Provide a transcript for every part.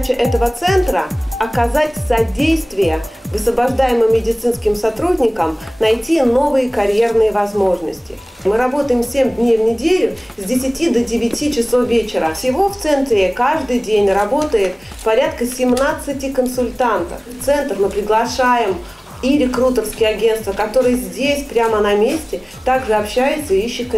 задача этого центра – оказать содействие высвобождаемым медицинским сотрудникам найти новые карьерные возможности. Мы работаем 7 дней в неделю с 10 до 9 часов вечера. Всего в центре каждый день работает порядка 17 консультантов. В центр мы приглашаем и рекрутерские агентства, которые здесь, прямо на месте, также общаются и ищут,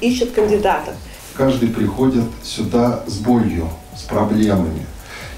ищут кандидатов. Каждый приходит сюда с болью, с проблемами.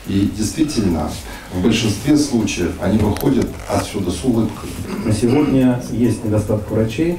И действительно, в большинстве случаев они выходят отсюда с улыбкой. На сегодня есть недостаток врачей.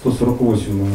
148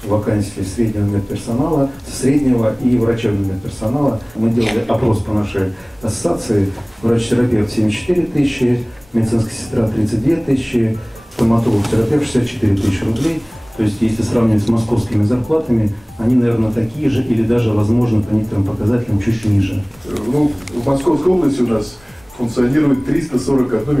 вакансий среднего медперсонала, среднего и врачебного медперсонала. Мы делали опрос по нашей ассоциации. Врач-терапевт 74 тысячи, медицинская сестра 32 тысячи, стоматолог-терапевт 64 тысячи рублей. То есть, если сравнивать с московскими зарплатами, они, наверное, такие же или даже, возможно, по некоторым показателям чуть ниже. Ну, в Московской области у нас функционирует 341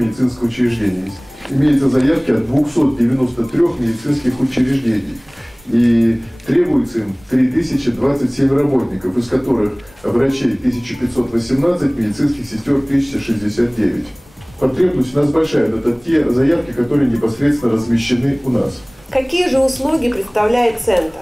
медицинское учреждение. Имеются заявки от 293 медицинских учреждений. И требуется им 3027 работников, из которых врачей 1518, медицинских сестер 1069. Потребность у нас большая, это те заявки, которые непосредственно размещены у нас. Какие же услуги представляет центр?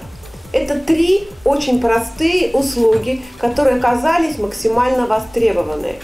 Это три очень простые услуги, которые оказались максимально востребованы.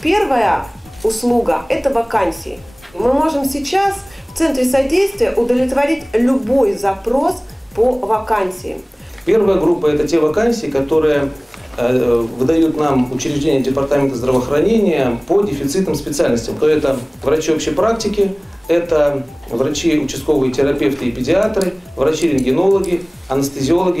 Первая услуга – это вакансии. Мы можем сейчас в Центре содействия удовлетворить любой запрос по вакансиям. Первая группа – это те вакансии, которые выдают нам учреждения Департамента здравоохранения по дефицитным специальностям. То это врачи общей практики, это врачи, участковые терапевты и педиатры, врачи-рентгенологи, анестезиологи,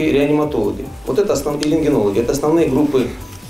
реаниматологи. Вот это основные рентгенологи. Это основные группы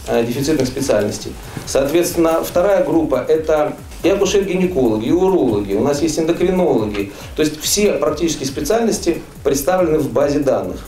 э, дефицитных специальностей. Соответственно, вторая группа – это и акушер-гинекологи, и урологи, у нас есть эндокринологи. То есть все практически специальности представлены в базе данных.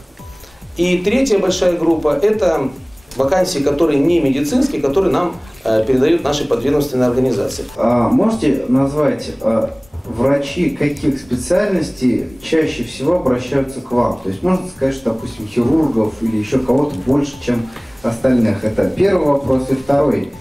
И третья большая группа – это вакансии, которые не медицинские, которые нам э, передают наши подведомственные организации. А можете назвать э, врачи каких специальностей чаще всего обращаются к вам? То есть можно сказать, что, допустим, хирургов или еще кого-то больше, чем остальных. Это первый вопрос. И второй.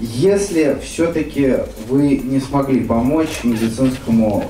Если все-таки вы не смогли помочь медицинскому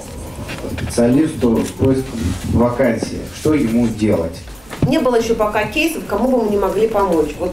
специалисту с поиском вакансии, что ему делать? Не было еще пока кейсов, кому бы мы не могли помочь. Вот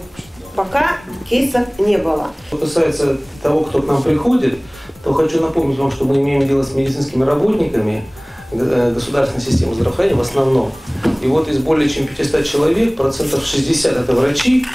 пока кейсов не было. Что касается того, кто к нам приходит, то хочу напомнить вам, что мы имеем дело с медицинскими работниками э, государственной системы здравоохранения в основном. И вот из более чем 500 человек, процентов 60 это врачи,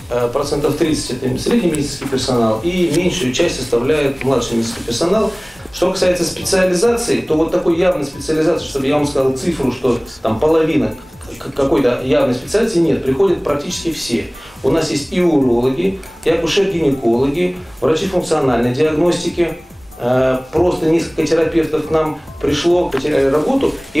э, процентов 30 это средний медицинский персонал, и меньшую часть составляет младший медицинский персонал. Что касается специализации, то вот такой явной специализации, чтобы я вам сказал цифру, что там половина какой-то явной специальности нет, приходят практически все. У нас есть и урологи, и акушер-гинекологи, врачи функциональной диагностики, э, просто несколько терапевтов к нам пришло, потеряли работу, и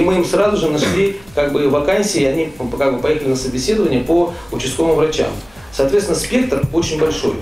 мы им сразу же нашли как бы вакансии, и они как бы поехали на собеседование по участковым врачам. Соответственно, спектр очень большой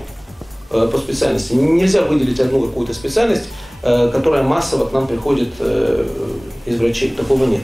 э, по специальности. Нельзя выделить одну какую-то специальность, э, которая массово к нам приходит из врачей. Такого нет.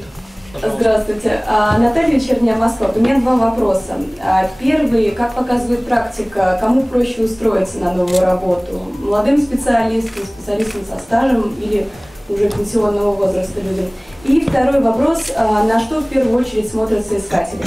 Здравствуйте. А, Наталья Вечерняя Москва. У меня два вопроса. А, первый, как показывает практика, кому проще устроиться на новую работу? Молодым специалистам, специалистам со стажем или уже пенсионного возраста людям? И второй вопрос, а, на что в первую очередь смотрят соискатели?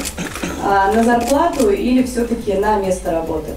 На зарплату или все-таки на место работы?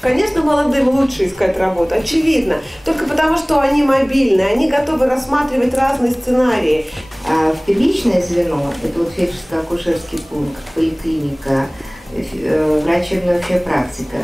Конечно, молодым лучше искать работу, очевидно. Только потому, что они мобильны, они готовы рассматривать разные сценарии. А первичное звено, это вот фельдшерско-акушерский пункт, поликлиника, э, врачебная общая практика,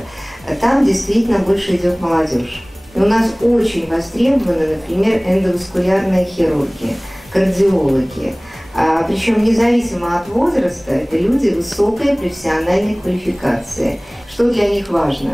там действительно больше идет молодежь. И у нас очень востребованы, например, эндоваскулярные хирурги, кардиологи. А, причем независимо от возраста, это люди высокой профессиональной квалификации. Что для них важно?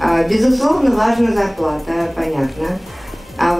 А, безусловно, важна зарплата, понятно.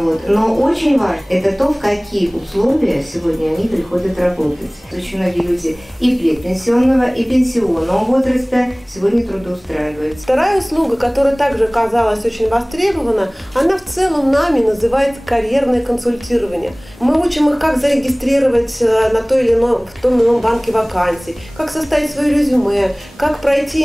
Вот. Но очень важно это то, в какие условия сегодня они приходят работать. Очень многие люди и предпенсионного, и пенсионного возраста сегодня трудоустраиваются. Вторая услуга, которая также оказалась очень востребована, она в целом нами называется карьерное консультирование. Мы учим их, как зарегистрировать э, на той или ином, в том или ином банке вакансий, как составить свое резюме, как пройти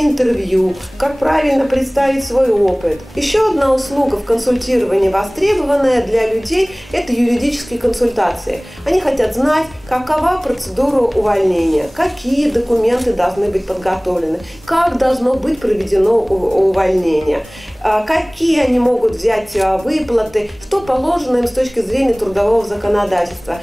интервью, как правильно представить свой опыт. Еще одна услуга в консультировании востребованная для людей – это юридические консультации. Они хотят знать, какова процедура увольнения, какие документы должны быть подготовлены, как должно быть проведено увольнение, а, какие они могут взять а, выплаты, что положено им с точки зрения трудового законодательства.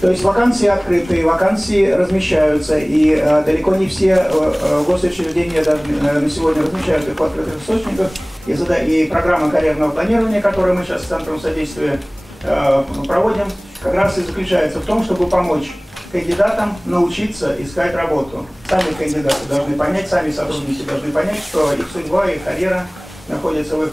То есть вакансии открыты, вакансии размещаются, и э, далеко не все э, э госучреждения э, на сегодня размещают их в открытых источниках. И, зада... и программа карьерного планирования, которую мы сейчас с Центром содействия э, проводим, как раз и заключается в том, чтобы помочь кандидатам научиться искать работу. Сами кандидаты должны понять, сами сотрудники должны понять, что их судьба, их карьера находятся в их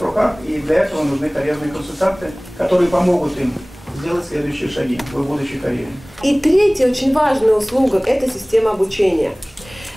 руках, и для этого нужны карьерные консультанты, которые помогут им сделать следующие шаги в будущей карьере. И третья очень важная услуга – это система обучения.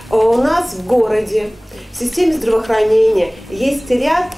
У нас в городе, в системе здравоохранения есть ряд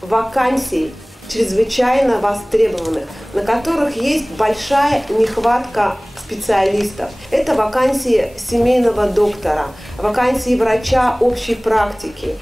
вакансий, чрезвычайно востребованных, на которых есть большая нехватка специалистов. Это вакансии семейного доктора, вакансии врача общей практики.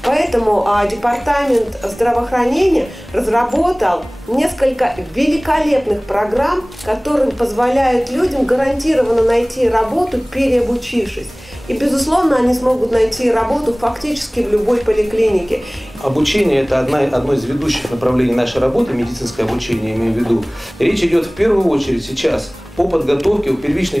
Поэтому а, Департамент здравоохранения разработал несколько великолепных программ, которые позволяют людям гарантированно найти работу, переобучившись. И, безусловно, они смогут найти работу фактически в любой поликлинике. Обучение – это одна, одно из ведущих направлений нашей работы, медицинское обучение, имею в виду. Речь идет в первую очередь сейчас по подготовке, первичной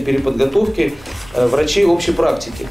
переподготовке э, врачей общей практики,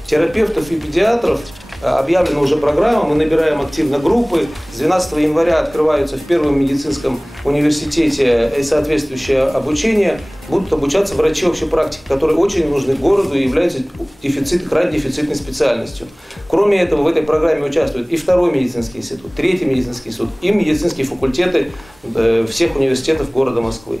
терапевтов и педиатров – объявлена уже программа, мы набираем активно группы. С 12 января открываются в Первом медицинском университете и соответствующее обучение. Будут обучаться врачи общей практики, которые очень нужны городу и являются дефицит, крайне дефицитной специальностью. Кроме этого, в этой программе участвует и второй медицинский институт, третий медицинский институт, и медицинские факультеты э, всех университетов города Москвы.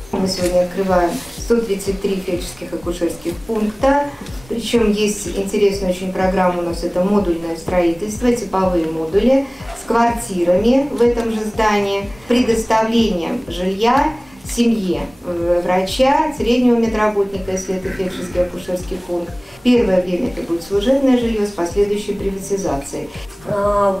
Мы сегодня открываем 133 фельдшерских акушерских пункта. Причем есть интересная очень программа у нас, это модульное строительство, типовые модули с квартирами в этом же здании, предоставлением жилья семье э, врача, среднего медработника, если это фельдшерский акушерский пункт. Первое время это будет служебное жилье с последующей приватизацией. А,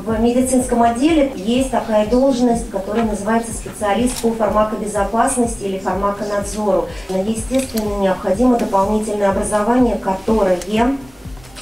в медицинском отделе есть такая должность, которая называется специалист по фармакобезопасности или фармаконадзору. Естественно, необходимо дополнительное образование, которое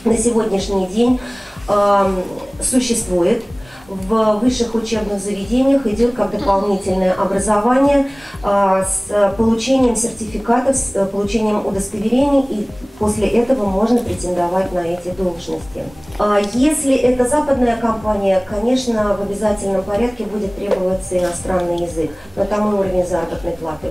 на сегодняшний день э, существует в высших учебных заведениях идет как дополнительное образование а, с получением сертификатов, с получением удостоверений, и после этого можно претендовать на эти должности. А если это западная компания, конечно, в обязательном порядке будет требоваться иностранный язык, но там и уровень заработной платы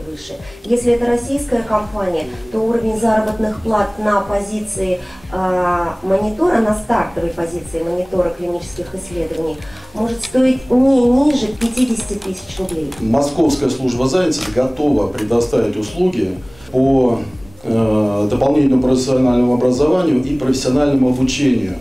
выше. Если это российская компания, то уровень заработных плат на позиции э, монитора, на стартовой позиции монитора клинических исследований может стоить не ниже 50 тысяч рублей. Московская служба занятости готова предоставить услуги по дополнительному профессиональному образованию и профессиональному обучению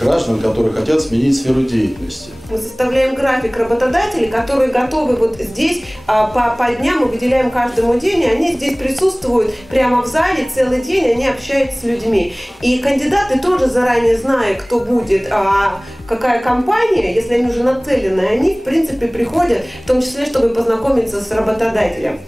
граждан, которые хотят сменить сферу деятельности. Мы составляем график работодателей, которые готовы вот здесь а, по, по дням, мы выделяем каждому день, и они здесь присутствуют прямо в зале целый день, они общаются с людьми. И кандидаты тоже заранее зная, кто будет, а, какая компания, если они уже нацелены, они в принципе приходят, в том числе, чтобы познакомиться с работодателем.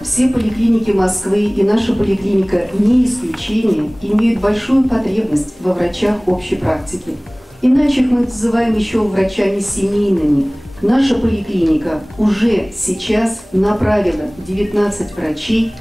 Все поликлиники Москвы и наша поликлиника, не исключение, имеют большую потребность во врачах общей практики. Иначе их мы называем еще врачами семейными. Наша поликлиника уже сейчас направила 19 врачей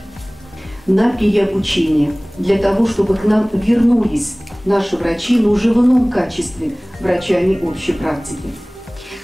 на переобучение, для того, чтобы к нам вернулись наши врачи, но уже в ином качестве врачами общей практики.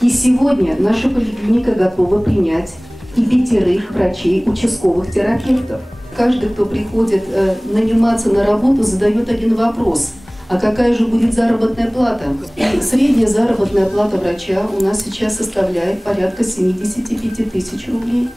И сегодня наша поликлиника готова принять и пятерых врачей, участковых терапевтов. Каждый, кто приходит э, наниматься на работу, задает один вопрос. А какая же будет заработная плата? И средняя заработная плата врача у нас сейчас составляет порядка 75 тысяч рублей.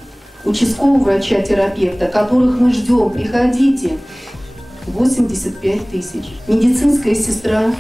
участкового врача-терапевта, которых мы ждем, приходите, 85 тысяч. Медицинская сестра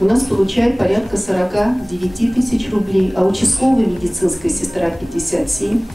у нас получает порядка 49 тысяч рублей, а участковая медицинская сестра 57.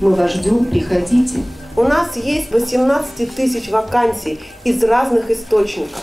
Мы вас ждем, приходите. У нас есть 18 тысяч вакансий из разных источников.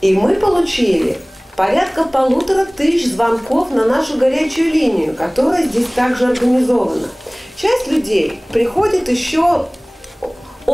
И мы получили порядка полутора тысяч звонков на нашу горячую линию, которая здесь также организована. Часть людей приходит еще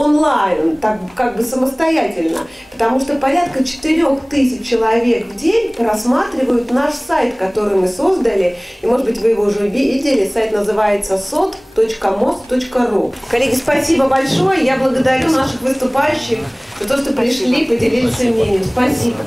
онлайн, так как бы самостоятельно, потому что порядка 4 тысяч человек в день просматривают наш сайт, который мы создали, и может быть вы его уже видели, сайт называется sot.most.ru. Коллеги, спасибо большое, я благодарю наших выступающих за то, что пришли, поделились мнением. Спасибо.